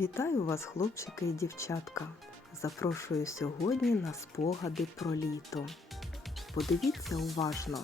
Вітаю вас, хлопчики і дівчатка. Запрошую сьогодні на спогади про літо. Подивіться уважно.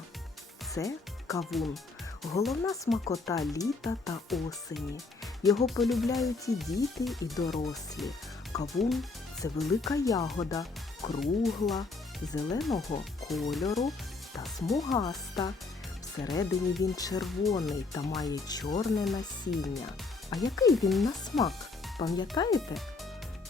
Це кавун, головна смакота літа та осені. Його полюбляють і діти, і дорослі. Кавун це велика ягода, кругла, зеленого кольору та смугаста. Всередині він червоний та має чорне насіння. А який він на смак? Пам'ятаєте?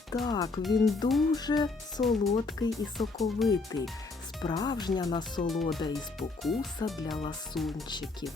Так, він дуже солодкий і соковитий, справжня насолода і спокуса для ласунчиків.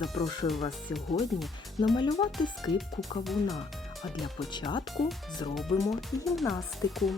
Запрошую вас сьогодні намалювати скипку кавуна, а для початку зробимо гімнастику.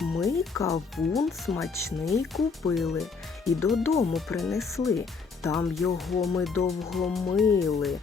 Ми кавун смачний купили і додому принесли. Там його ми довго мили,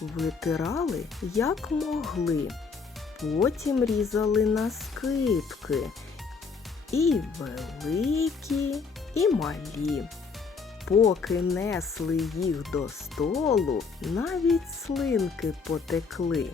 витирали як могли. Потім різали на скипки. І великі, і малі. Поки несли їх до столу, навіть слинки потекли.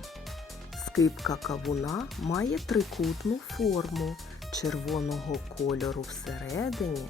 Скипка кавуна має трикутну форму червоного кольору всередині,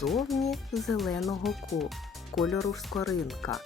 зовні зеленого кольору скоринка.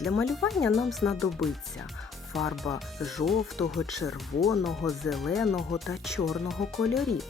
Для малювання нам знадобиться фарба жовтого, червоного, зеленого та чорного кольорів,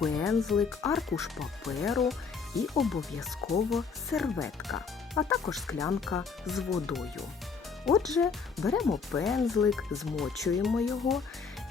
пензлик, аркуш паперу і обов'язково серветка, а також склянка з водою. Отже, беремо пензлик, змочуємо його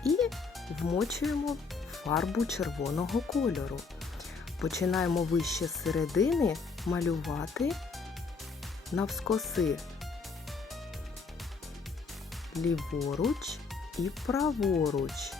і вмочуємо фарбу червоного кольору. Починаємо вище середини малювати навскоси ліворуч і праворуч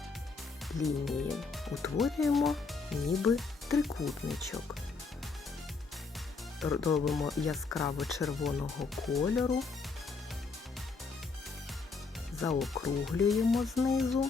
лінії. Утворюємо ніби трикутничок. Робимо яскраво червоного кольору, заокруглюємо знизу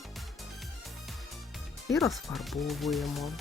і розфарбовуємо.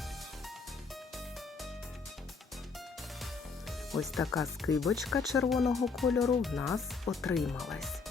Ось така скибочка червоного кольору в нас отрималась.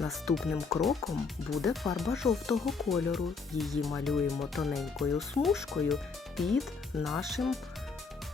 Наступним кроком буде фарба жовтого кольору. Її малюємо тоненькою смужкою під нашим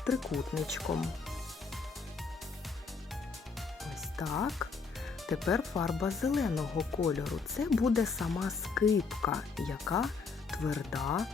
трикутничком. Ось так. Тепер фарба зеленого кольору. Це буде сама скипка, яка тверда,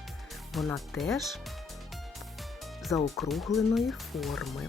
вона теж заокругленої форми.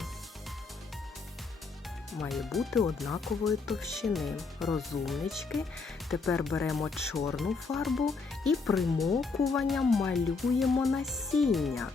Має бути однакової товщини. Розумнички. Тепер беремо чорну фарбу і примокуванням малюємо насіння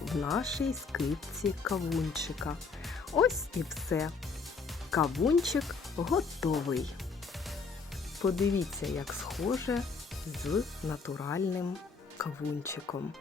в нашій скипці кавунчика. Ось і все. Кавунчик готовий. Подивіться, як схоже з натуральним кавунчиком.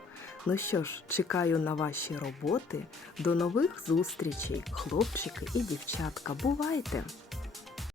Ну що ж, чекаю на ваші роботи. До нових зустрічей, хлопчики і дівчатка. Бувайте!